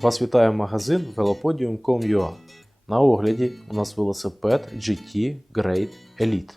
Вас вітає магазин velopodium.com.ua. На огляді у нас велосипед GT Great Elite.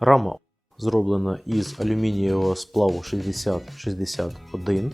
Рама зроблена із алюмінієвого сплаву 6061.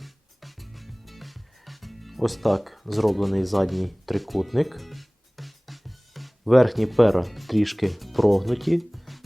Ось так зроблений задній трикутник. Верхні пера трішки прогнуті.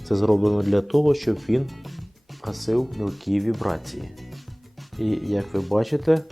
Це зроблено для того, щоб він гасив мілкі вібрації. І як ви бачите,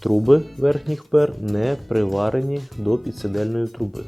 труби верхніх пер не приварені до підсидельної труби.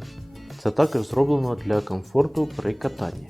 Це також зроблено для комфорту при катанні.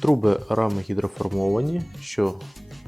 Труби рами гідроформовані, що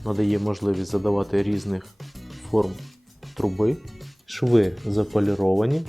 надає можливість задавати різних форм труби. Шви заполіровані.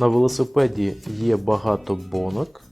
На велосипеді є багато бонок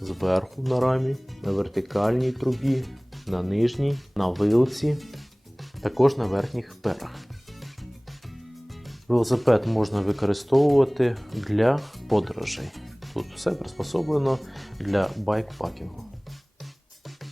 зверху на рамі, на вертикальній трубі, на нижній, на вилці, також на верхніх перах. Велосипед можна використовувати для подорожей. Тут все приспособлено для байкпакінгу.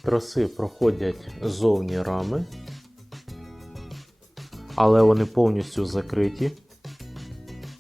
Троси проходять зовні рами, але вони повністю закриті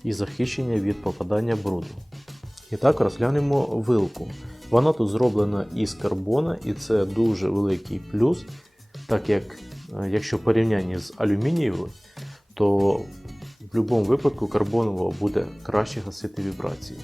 і захищені від попадання бруду. І так розглянемо вилку. Вона тут зроблена із карбона, і це дуже великий плюс, так як е, якщо порівнянні з алюмінієвою, то в будь-якому випадку карбонова буде краще гасити вібрації.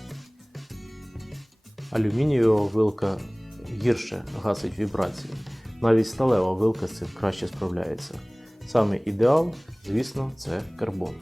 Алюмінієва вилка гірше гасить вібрації. Навіть сталева вилка з цим краще справляється. Саме ідеал, звісно, це карбон.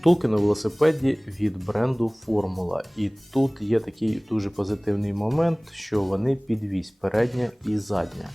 Втулки на велосипеді від бренду Формула. І тут є такий дуже позитивний момент, що вони підвісь передня і задня.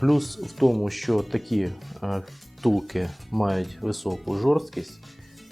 Плюс в тому, що такі е, втулки мають високу жорсткість,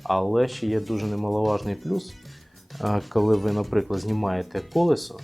але ще є дуже немаловажний плюс, е, коли ви, наприклад, знімаєте колесо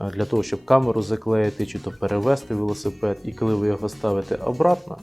е, для того, щоб камеру заклеїти чи то перевести велосипед, і коли ви його ставите обратно,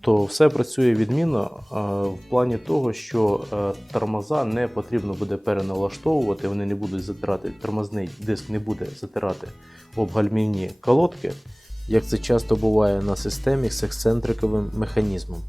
то все працює відмінно е, в плані того, що тормоза не потрібно буде переналаштовувати, вони не будуть затирати, тормозний диск не буде затирати об гальмівні колодки, як це часто буває на системі з ексцентриковим механізмом.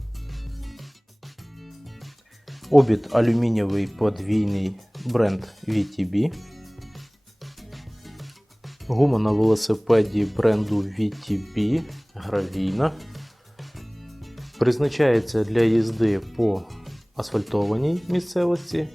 Обід алюмінієвий подвійний бренд VTB. Гума на велосипеді бренду VTB гравійна. Призначається для їзди по асфальтованій місцевості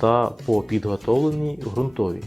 та по підготовленій ґрунтовій.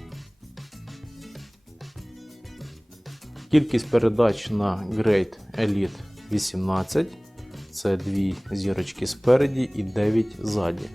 Кількість передач на Great Elite 18. Це дві зірочки спереді і 9 ззаді.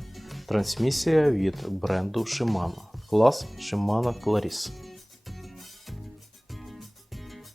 Трансмісія від бренду Shimano. Клас Shimano Claris.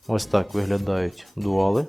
Ось так виглядають дуали.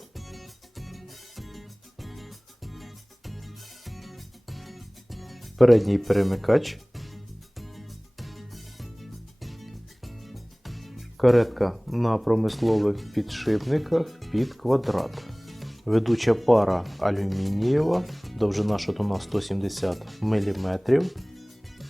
передній перемикач, каретка на промислових підшипниках під квадрат, ведуча пара алюмінієва, довжина шатуна 170 мм,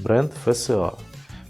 бренд FSA.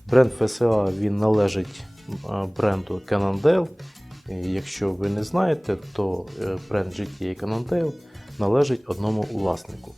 Бренд FSA він належить е, бренду Cannondale. Якщо ви не знаєте, то е, бренд GT і Cannondale належить одному власнику.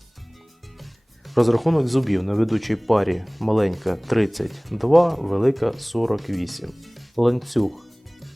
Розрахунок зубів на ведучій парі маленька 32, велика 48. Ланцюг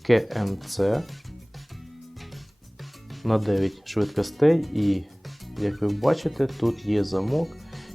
КМЦ на 9 швидкостей, і, як ви бачите, тут є замок,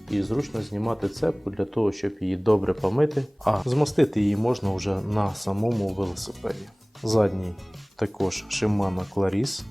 і зручно знімати цепку для того, щоб її добре помити, а змостити її можна вже на самому велосипеді. Задній також Shimano Claris.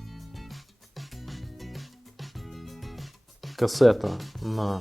Касета на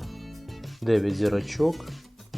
9 зірочок,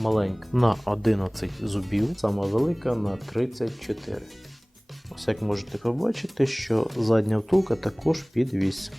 маленька на 11 зубів, сама велика на 34. Ось як можете побачити, що задня втулка також підвіс.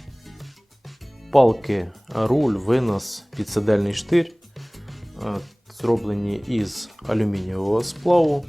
Палки, руль, винос, підсидельний штир е, зроблені із алюмінієвого сплаву.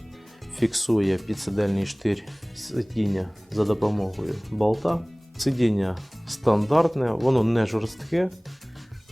Фіксує підсидельний штир сидіння за допомогою болта. Сидіння стандартне, воно не жорстке,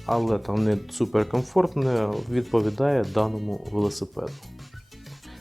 але там не суперкомфортне, відповідає даному велосипеду.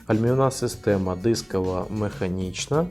Гальмівна система дискова механічна,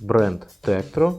бренд Tektro.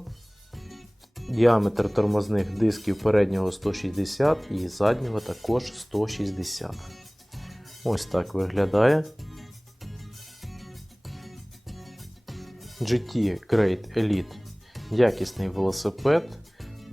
Діаметр тормозних дисків переднього 160 і заднього також 160. Ось так виглядає. GT Great Elite якісний велосипед.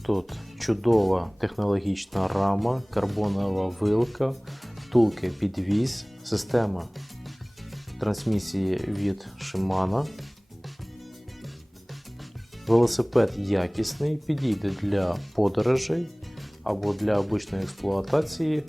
Тут чудова технологічна рама, карбонова вилка, втулки підвіз, система трансмісії від Shimano. Велосипед якісний, підійде для подорожей або для обичної експлуатації,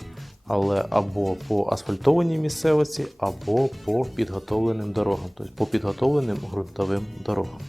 але або по асфальтованій місцевості, або по підготовленим дорогам, тобто по підготовленим ґрунтовим дорогам.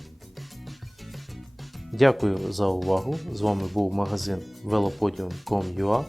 Дякую за увагу. З вами був магазин velopodium.com.ua.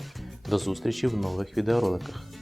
До зустрічі в нових відеороликах.